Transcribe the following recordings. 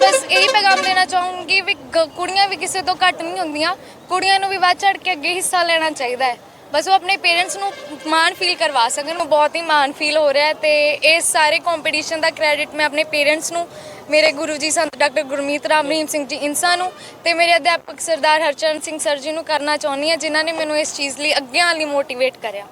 ਬਸ ਇਹੀ ਪੈਗਾਮ ਦੇਣਾ ਚਾਹੂੰਗੀ ਵੀ ਗ- ਕੁੜੀਆਂ ਵੀ ਕਿਸੇ ਤੋਂ ਘੱਟ ਨਹੀਂ ਹੁੰਦੀਆਂ। ਕੁੜੀਆਂ ਨੂੰ ਵੀ ਵੱਧ ਚੜ ਕੇ ਅੱਗੇ ਹਿੱਸਾ ਲੈਣਾ ਚਾਹੀਦਾ ਹੈ। ਬਸ ਉਹ ਆਪਣੇ ਪੇਰੈਂਟਸ ਨੂੰ ਮਾਣ ਫੀਲ ਕਰਵਾ ਸਕਣ। ਮੈਨੂੰ ਬਹੁਤ ਹੀ ਮਾਣ ਫੀਲ ਹੋ ਰਿਹਾ ਹੈ ਤੇ ਇਸ ਸਾਰੇ ਕੰਪੀਟੀਸ਼ਨ ਦਾ ਕ੍ਰੈਡਿਟ ਮੈਂ ਆਪਣੇ ਪੇਰੈਂਟਸ ਨੂੰ, ਮੇਰੇ ਗੁਰੂ ਜੀ ਸੰਤ ਡਾਕਟਰ ਗੁਰਮੀਤ ਰਾਮ, ਰਹੀਮ ਸਿੰਘ ਜੀ ਇਨਸਾ ਨੂੰ ਤੇ ਮੇਰੇ ਅਧਿਆਪਕ ਸਰਦਾਰ ਹਰਚਰਨ ਸਿੰਘ ਸਰ ਜੀ ਨੂੰ ਕਰਨਾ ਚਾਹੁੰਦੀ ਹਾਂ, ਜਿਨ੍ਹਾਂ ਨੇ ਮੈਨੂੰ ਇਸ ਚੀਜ਼ ਲਈ ਅੱਗੇ ਆਉਣ ਲਈ ਮੋਟੀਵੇਟ ਕਰਿਆ।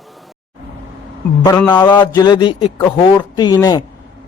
ਬਰਨਾਲਾ ਜ਼ਿਲ੍ਹੇ ਦੀ ਇੱਕ ਹੋਰ ਧੀ ਨੇ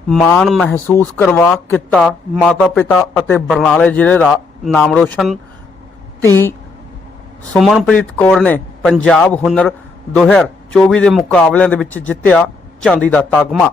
ਮਾਣ ਮਹਿਸੂਸ ਕਰਵਾ ਕੀਤਾ ਮਾਤਾ ਪਿਤਾ ਅਤੇ ਬਰਨਾਲੇ ਜ਼ਿਲ੍ਹੇ ਦਾ ਨਾਮ ਰੋਸ਼ਨ। ਧੀ ਸੁਮਨਪ੍ਰੀਤ ਕੌਰ ਨੇ ਪੰਜਾਬ ਹੁਨਰ 2024 ਦੇ ਮੁਕਾਬਲਿਆਂ ਦੇ ਵਿੱਚ ਜਿੱਤਿਆ ਚਾਂਦੀ ਦਾ ਤਗਮਾ।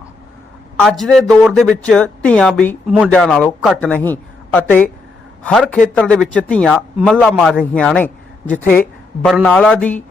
ਅੱਜ ਦੇ ਦੌਰ ਦੇ ਵਿੱਚ ਧੀਆਂ ਵੀ ਮੁੰਡਿਆਂ ਨਾਲੋਂ ਘੱਟ ਨਹੀਂ ਅਤੇ ਹਰ ਖੇਤਰ ਦੇ ਵਿੱਚ ਧੀਆਂ ਮੱਲਾ ਮਾਰ ਰਹੀਆਂ ਨੇ। ਜਿੱਥੇ ਬਰਨਾਲਾ ਦੀ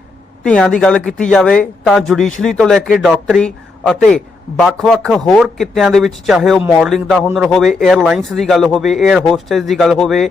ਧੀਆਂ ਦੀ ਗੱਲ ਕੀਤੀ ਜਾਵੇ ਤਾਂ ਜੁਡੀਸ਼ਰੀ ਤੋਂ ਲੈ ਕੇ ਡਾਕਟਰੀ ਅਤੇ ਵੱਖ-ਵੱਖ ਹੋਰ ਕਿੱਤਿਆਂ ਦੇ ਵਿੱਚ ਚਾਹੇ ਉਹ ਮਾਡਲਿੰਗ ਦਾ ਹੁਨਰ ਹੋਵੇ 에ਅਰਲਾਈਨਸ ਦੀ ਗੱਲ ਹੋਵੇ 에ਅਰ ਹੋਸਟੈਸ ਦੀ ਗੱਲ ਹੋਵੇ,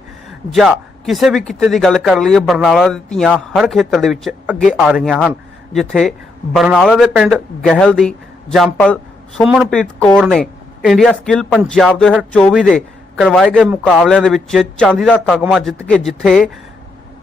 ਜਾਂ ਕਿਸੇ ਵੀ ਕਿੱਤੇ ਦੀ ਗੱਲ ਕਰ ਲਈਏ, ਬਰਨਾਲਾ ਦੇ ਧੀਆਂ ਹਰ ਖੇਤਰ ਦੇ ਵਿੱਚ ਅੱਗੇ ਆ ਰਹੀਆਂ ਹਨ, ਜਿੱਥੇ ਬਰਨਾਲਾ ਦੇ ਪਿੰਡ ਗਹਿਲ ਦੀ ਜੰਪਲ ਸੁਮਨਪ੍ਰੀਤ ਕੌਰ ਨੇ ਇੰਡੀਆ ਸਕਿੱਲ ਪੰਜਾਬ 2024 ਦੇ ਕਰਵਾਏ ਗਏ ਮੁਕਾਬਲਿਆਂ ਦੇ ਵਿੱਚ ਚਾਂਦੀ ਦਾ ਤਗਮਾ ਜਿੱਤ ਕੇ ਜਿੱਥੇ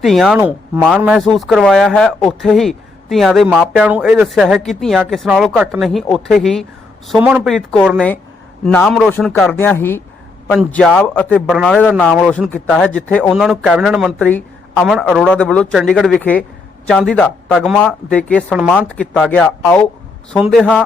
ਧੀਆਂ ਨੂੰ ਮਾਣ ਮਹਿਸੂਸ ਕਰਵਾਇਆ ਹੈ, ਉੱਥੇ ਹੀ ਧੀਆਂ ਦੇ ਮਾਪਿਆਂ ਨੂੰ ਇਹ ਦੱਸਿਆ ਹੈ ਕਿ ਧੀਆਂ ਕਿਸ ਨਾਲੋਂ ਘੱਟ ਨਹੀਂ, ਉੱਥੇ ਹੀ ਸੁਮਨਪ੍ਰੀਤ ਕੌਰ ਨੇ ਨਾਮ ਰੋਸ਼ਨ ਕਰਦਿਆਂ ਹੀ ਪੰਜਾਬ ਅਤੇ ਬਰਨਾਲੇ ਦਾ ਨਾਮ ਰੋਸ਼ਨ ਕੀਤਾ ਹੈ, ਜਿੱਥੇ ਉਹਨਾਂ ਨੂੰ ਕੈਬਨਿਟ ਮੰਤਰੀ ਅਮਨ ਅਰੋੜਾ ਦੇ ਵੱਲੋਂ ਚੰਡੀਗੜ੍ਹ ਵਿਖੇ ਚਾਂਦੀ ਦਾ ਤਗਮਾ ਦੇ ਕੇ ਸਨਮਾਨਿਤ ਕੀਤਾ ਗਿਆ। ਆਓ ਸੁਣਦੇ ਹਾਂ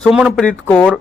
ਸੁਮਨਪ੍ਰੀਤ ਕੌਰ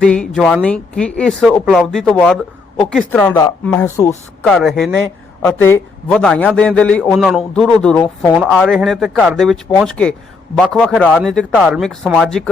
ਦੀ ਜਵਾਨੀ, ਕਿ ਇਸ ਉਪਲਬਧੀ ਤੋਂ ਬਾਅਦ ਉਹ ਕਿਸ ਤਰ੍ਹਾਂ ਦਾ ਮਹਿਸੂਸ ਕਰ ਰਹੇ ਨੇ ਅਤੇ ਵਧਾਈਆਂ ਦੇਣ ਦੇ ਲਈ ਉਹਨਾਂ ਨੂੰ ਦੂਰੋਂ ਦੂਰੋਂ ਫੋਨ ਆ ਰਹੇ ਨੇ ਤੇ ਘਰ ਦੇ ਵਿੱਚ ਪਹੁੰਚ ਕੇ ਵੱਖ-ਵੱਖ ਰਾਜਨੀਤਿਕ, ਧਾਰਮਿਕ, ਸਮਾਜਿਕ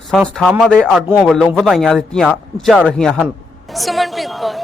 ਸੰਸਥਾਵਾਂ ਦੇ ਆਗੂਆਂ ਵੱਲੋਂ ਵਧਾਈਆਂ ਦਿੱਤੀਆਂ ਜਾ ਰਹੀਆਂ ਹਨ। ਸੁਮਨਪ੍ਰੀਤ ਕੌਰ,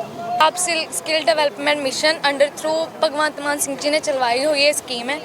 ਆਪ skill development mission under through Bhagwant Mann Singh ji ਨੇ ਚਲਵਾਈ ਹੋਈ ਇਹ ਸਕੀਮ ਹੈ।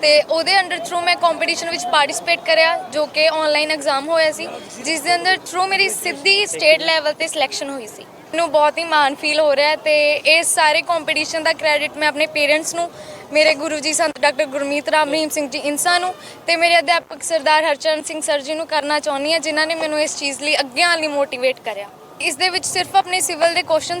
ਤੇ ਉਹਦੇ ਅੰਡਰ ਥਰੂ ਮੈਂ ਕੰਪੀਟੀਸ਼ਨ ਵਿੱਚ ਪਾਰਟਿਸਿਪੇਟ ਕਰਿਆ, ਜੋ ਕਿ ਆਨਲਾਈਨ ਐਗਜ਼ਾਮ ਹੋਇਆ ਸੀ, ਜਿਸ ਦੇ ਅੰਦਰ ਥਰੂ ਮੇਰੀ ਸਿੱਧੀ ਸਟੇਟ ਲੈਵਲ ਤੇ ਸਿਲੈਕਸ਼ਨ ਹੋਈ ਸੀ। ਮੈਨੂੰ ਬਹੁਤ ਹੀ ਮਾਣ ਫੀਲ ਹੋ ਰਿਹਾ ਹੈ ਤੇ ਇਸ ਸਾਰੇ ਕੰਪੀਟੀਸ਼ਨ ਦਾ ਕ੍ਰੈਡਿਟ ਮੈਂ ਆਪਣੇ ਪੇਰੈਂਟਸ ਨੂੰ, ਮੇਰੇ ਗੁਰੂ ਜੀ ਸੰਤ ਡਾਕਟਰ ਗੁਰਮੀਤ ਰਾਮ ਰਹੀਮ ਸਿੰਘ ਜੀ ਇਨਸਾ ਨੂੰ ਤੇ ਮੇਰੇ ਅਧਿਆਪਕ ਸਰਦਾਰ ਹਰਚਰਨ ਸਿੰਘ ਸਰ ਜੀ ਨੂੰ ਕਰਨਾ ਚਾਹੁੰਦੀ ਹਾਂ, ਜਿਨ੍ਹਾਂ ਨੇ ਮੈਨੂੰ ਇਸ ਚੀਜ਼ ਲਈ ਅੱਗੇ ਆਉਣ ਲਈ ਮੋਟੀਵੇਟ ਕਰਿਆ। ਇਸ ਦੇ ਵਿੱਚ ਸਿਰਫ ਆਪਣੇ ਸਿਵਲ ਦੇ ਕੁਐਸਚਨ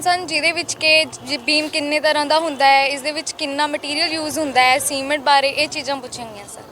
ਸਨ, ਜਿਹਦੇ ਵਿੱਚ ਕਿ ਜ- ਬੀਮ ਕਿੰਨੇ ਤਰ੍ਹਾਂ ਦਾ ਹੁੰਦਾ ਹੈ, ਇਸ ਦੇ ਵਿੱਚ ਕਿੰਨਾ ਮਟੀਰੀਅਲ ਯੂਜ਼ ਹੁੰਦਾ ਹੈ ਸੀਮੈਂਟ ਬਾਰੇ ਇਹ ਚੀਜ਼ਾਂ ਪੁੱਛੀਆਂ ਗਈਆਂ sir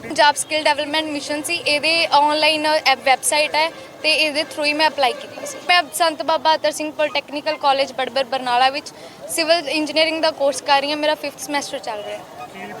Punjab skill development mission ਸੀ, ਇਹਦੇ ਆਨਲਾਈਨ ਵੈਬਸਾਈਟ ਹੈ ਤੇ ਇਹਦੇ ਥਰੂ ਹੀ ਮੈਂ ਅਪਲਾਈ ਕੀਤੀ ਸੀ। ਮੈਂ ਸੰਤ ਬਾਬਾ ਅਤਰ ਸਿੰਘ ਪੋਲੀਟੈਕਨੀਕਲ ਕਾਲਜ ਬੜਬਰ ਬਰਨਾਲਾ ਵਿੱਚ ਸਿਵਲ ਇੰਜੀਨੀਅਰਿੰਗ ਦਾ ਕੋਰਸ ਕਰ ਰਹੀ ਹਾਂ, ਮੇਰਾ 5th ਸਮੈਸਟਰ ਚੱਲ ਰਿਹਾ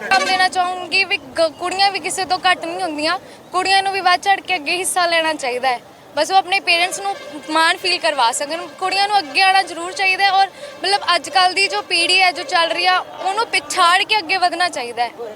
ਕੰਮ ਦੇਣਾ ਚਾਹੂੰਗੀ ਵੀ ਗ- ਕੁੜੀਆਂ ਵੀ ਕਿਸੇ ਤੋਂ ਘੱਟ ਨਹੀਂ ਹੁੰਦੀਆਂ, ਕੁੜੀਆਂ ਨੂੰ ਵੀ ਵੱਧ ਚੜ ਕੇ ਅੱਗੇ ਹਿੱਸਾ ਲੈਣਾ ਚਾਹੀਦਾ ਹੈ। ਬਸ ਉਹ ਆਪਣੇ ਪੇਰੈਂਟਸ ਨੂੰ ਮਾਣ ਫੀਲ ਕਰਵਾ ਸਕਣ। ਕੁੜੀਆਂ ਨੂੰ ਅੱਗੇ ਆਉਣਾ ਜ਼ਰੂਰ ਚਾਹੀਦਾ ਹੈ ਔਰ ਮਤਲਬ ਅੱਜ ਕੱਲ ਦੀ ਜੋ ਪੀੜ੍ਹੀ ਹੈ, ਜੋ ਚੱਲ ਰਹੀ ਆ, ਉਹਨੂੰ ਪਿਛਾੜ ਕੇ ਅੱਗੇ ਵਧਣਾ ਚਾਹੀਦਾ ਹੈ।